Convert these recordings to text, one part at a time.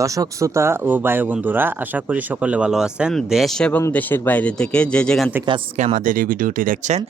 দর্শক, শ্রোতা ও বায়ু বন্ধুরা, আশা করি সকলে ভালো আছেন। দেশ এবং দেশের বাইরে থেকে যে যেখান থেকে আজকে আমাদের এই ভিডিওটি দেখছেন,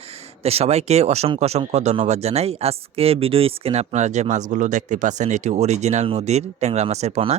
তো সবাইকে অসংখ্য অসংখ্য ধন্যবাদ জানাই। আজকে ভিডিও স্ক্রিনে আপনারা যে মাছগুলো দেখতে পাচ্ছেন, এটি অরিজিনাল নদীর ট্যাংরা মাছের পোনা।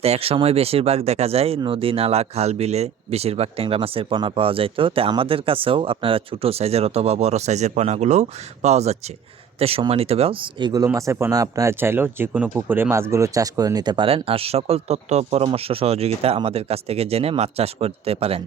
তো এক সময় বেশিরভাগ দেখা যায় নদী, নালা, খাল, বিলে বেশিরভাগ ট্যাংরা মাছের পোনা পাওয়া যাইতো। তো আমাদের কাছেও আপনারা ছোটো সাইজের অথবা বড় সাইজের পোনাগুলোও পাওয়া যাচ্ছে। তো সম্মানিত ব্যবস এইগুলো মাছের পোনা আপনারা চাইলেও যে কোনো পুকুরে মাছগুলো চাষ করে নিতে পারেন আর সকল তথ্য, পরামর্শ, সহযোগিতা আমাদের কাছ থেকে জেনে মাছ চাষ করতে পারেন।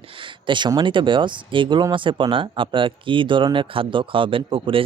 তাই সম্মানিত ব্যবস এইগুলো মাছের পোনা আপনারা কি ধরনের খাদ্য খাওয়াবেন পুকুরে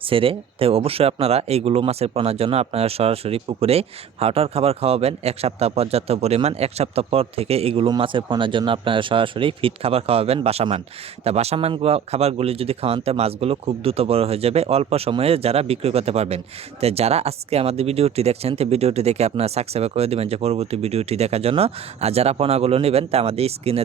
সেরে? তো অবশ্যই আপনারা এইগুলো মাছের পোনার জন্য আপনারা সরাসরি পুকুরে ফাউটার খাবার খাওয়াবেন। এক সপ্তাহ পর্যাপ্ত পরিমাণ, এক সপ্তাহ পর থেকে এগুলো মাছের পোনার জন্য আপনারা সরাসরি ফিট খাবার খাওয়াবেন বাসামান। তা বাসামান খাবারগুলি যদি খাওয়ান মাছগুলো খুব দ্রুত বড় হয়ে যাবে। অল্প সময়ে যারা বিক্রি করতে পারবেন। তো যারা আজকে আমাদের ভিডিওটি দেখছেন, তো ভিডিওটি দেখে আপনারা সাবস্ক্রাইব করে দেবেন যে পরবর্তী ভিডিওটি দেখার জন্য। আর যারা পোনাগুলো নেবেন, তা আমাদের স্ক্রিনে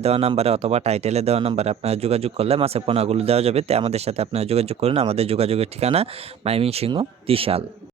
দেওয়া নাম্বারে অথবা টাইটেলে দেওয়া নাম্বারে আপনারা যোগাযোগ করলে মাসে পোনাগুলো দেওয়া যাবে। তো আমাদের সাথে আপনারা যোগাযোগ করুন। আমাদের যোগাযোগের ঠিকানা মাইমিন সিংহ, ত্রিশাল।